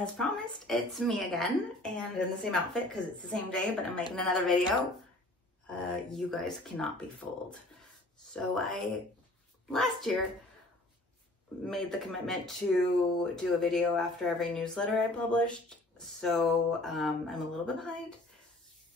as promised, it's me again and in the same outfit because it's the same day, but I'm making another video. Uh, you guys cannot be fooled. So I, last year, made the commitment to do a video after every newsletter I published. So um, I'm a little bit behind.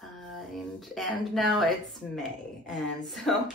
Uh, and, and now it's May. And so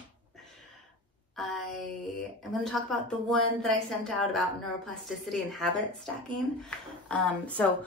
I am going to talk about the one that I sent out about neuroplasticity and habit stacking. Um, so,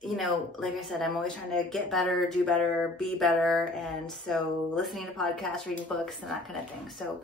you know, like I said, I'm always trying to get better, do better, be better. And so listening to podcasts, reading books, and that kind of thing. So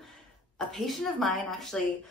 a patient of mine actually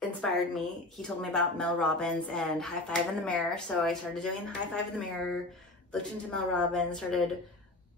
inspired me. He told me about Mel Robbins and High Five in the Mirror. So I started doing High Five in the Mirror, looked into Mel Robbins, started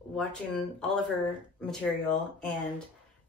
watching all of her material and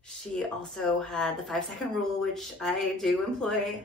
she also had the five second rule, which I do employ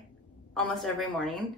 almost every morning.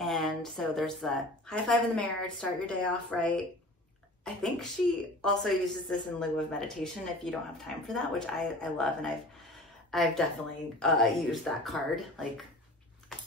And so there's the high five in the mirror to start your day off right. I think she also uses this in lieu of meditation if you don't have time for that, which I, I love. And I've, I've definitely uh, used that card. Like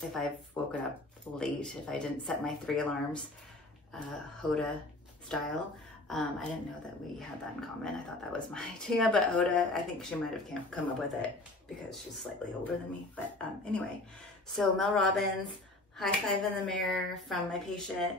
if I've woken up late, if I didn't set my three alarms, uh, Hoda style, um, I didn't know that we had that in common. I thought that was my idea, but Hoda, I think she might have come up with it because she's slightly older than me. But um, anyway, so Mel Robbins, high five in the mirror from my patient,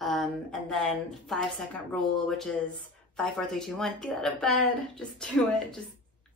um, and then five second rule, which is five, four, three, two, one, get out of bed, just do it, just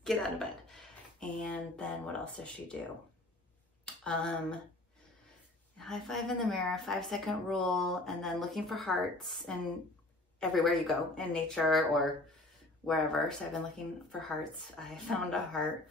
get out of bed. And then what else does she do? Um, high five in the mirror, five second rule, and then looking for hearts and everywhere you go in nature or wherever. So I've been looking for hearts. I found a heart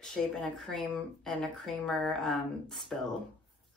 shape in a cream and a creamer um, spill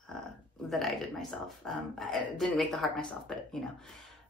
uh, that I did myself. Um, I didn't make the heart myself, but you know,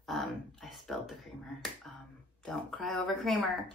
um, I spilled the creamer. Um, don't cry over creamer.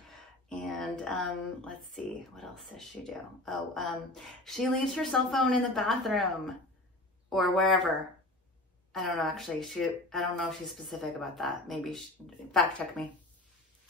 And um, let's see, what else does she do? Oh, um, she leaves her cell phone in the bathroom or wherever I don't know actually. She I don't know if she's specific about that. Maybe she, fact check me.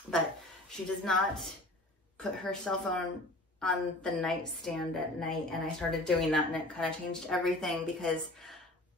But she does not put her cell phone on the nightstand at night and I started doing that and it kind of changed everything because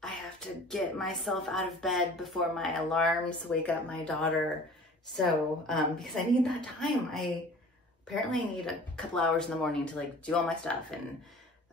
I have to get myself out of bed before my alarms wake up my daughter. So, um, because I need that time. I apparently need a couple hours in the morning to like do all my stuff and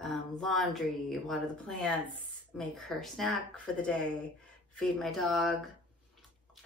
um, laundry, water the plants, make her snack for the day, feed my dog.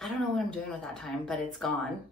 I don't know what I'm doing with that time, but it's gone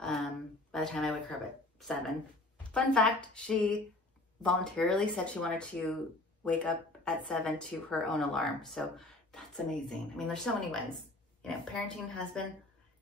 um, by the time I wake her up at seven. Fun fact, she voluntarily said she wanted to wake up at seven to her own alarm. So that's amazing. I mean, there's so many wins. You know, parenting has been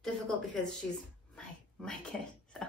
difficult because she's my, my kid. So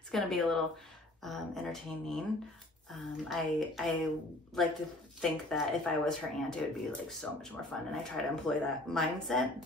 it's going to be a little um, entertaining. Um, I, I like to think that if I was her aunt, it would be like so much more fun. And I try to employ that mindset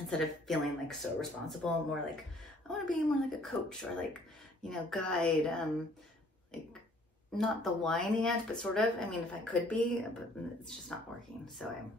instead of feeling like so responsible, more like I want to be more like a coach or like, you know, guide, um, like not the whiny aunt, but sort of, I mean, if I could be, but it's just not working. So I'm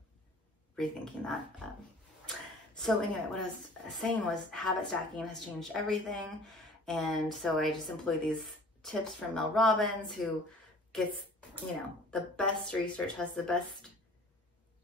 rethinking that. Um, so anyway, what I was saying was habit stacking has changed everything. And so I just employ these tips from Mel Robbins, who gets, you know, the best research, has the best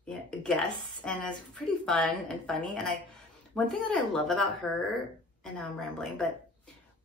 you know, guests, and is pretty fun and funny. And I, one thing that I love about her, and now I'm rambling, but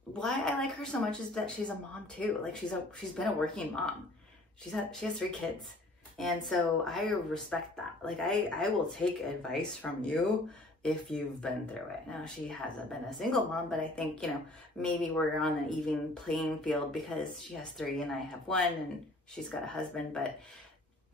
why I like her so much is that she's a mom too. Like she's a, she's been a working mom. She's had, she has three kids. And so I respect that. Like I, I will take advice from you if you've been through it. Now, she hasn't been a single mom, but I think, you know, maybe we're on an even playing field because she has three and I have one and she's got a husband, but,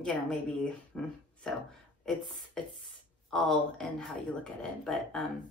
you know, maybe, hmm, so it's, it's all in how you look at it. But, um,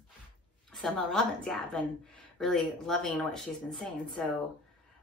so Mel Robbins, yeah, I've been really loving what she's been saying. So,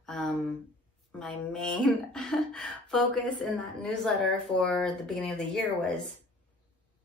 um, my main focus in that newsletter for the beginning of the year was,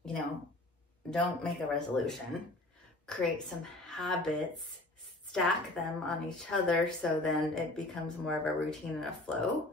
you know, don't make a resolution. Create some habits, stack them on each other so then it becomes more of a routine and a flow.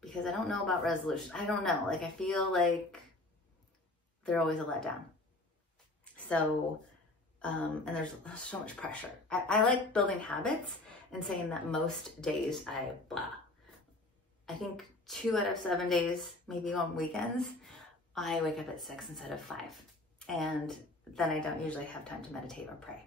Because I don't know about resolution. I don't know. Like I feel like they're always a letdown. So, um, and there's so much pressure. I, I like building habits and saying that most days I blah. Think two out of seven days, maybe on weekends, I wake up at six instead of five. And then I don't usually have time to meditate or pray.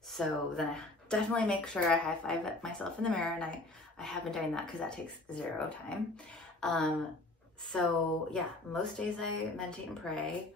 So then I definitely make sure I high five myself in the mirror and I, I have been doing that because that takes zero time. Um, so yeah, most days I meditate and pray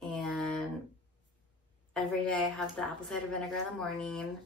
and every day I have the apple cider vinegar in the morning.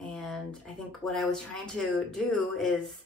And I think what I was trying to do is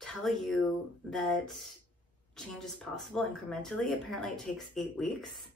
tell you that change is possible incrementally. Apparently it takes eight weeks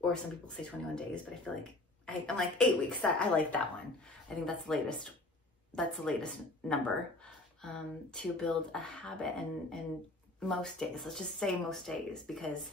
or some people say 21 days, but I feel like I, am like eight weeks. I, I, like that one. I think that's the latest. That's the latest number um, to build a habit and, and most days. Let's just say most days because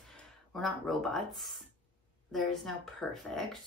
we're not robots. There is no perfect.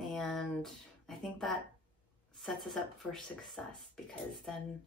And I think that sets us up for success because then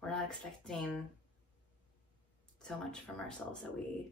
we're not expecting so much from ourselves that we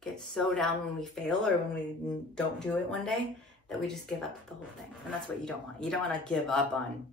get so down when we fail or when we don't do it one day that we just give up the whole thing. And that's what you don't want. You don't want to give up on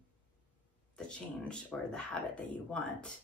the change or the habit that you want.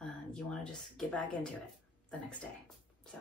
Uh, you want to just get back into it the next day. So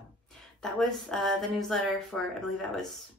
that was uh, the newsletter for, I believe that was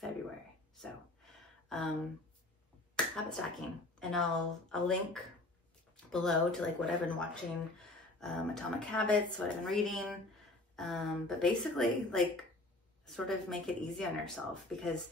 February. So um, habit stacking. And I'll, I'll link below to like what I've been watching, um, Atomic Habits, what I've been reading. Um, but basically, like, sort of make it easy on yourself because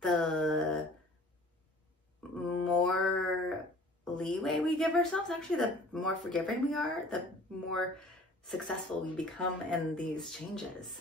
the more leeway we give ourselves, actually, the more forgiving we are, the more successful we become in these changes.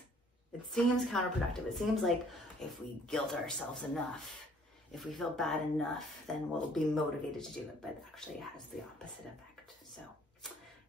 It seems counterproductive. It seems like if we guilt ourselves enough, if we feel bad enough, then we'll be motivated to do it. But actually, it has the opposite effect. So,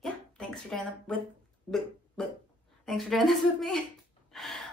yeah, thanks for doing that with, with, with thanks for doing this with me.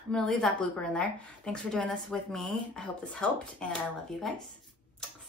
I'm gonna leave that blooper in there. Thanks for doing this with me. I hope this helped, and I love you guys.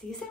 See you soon.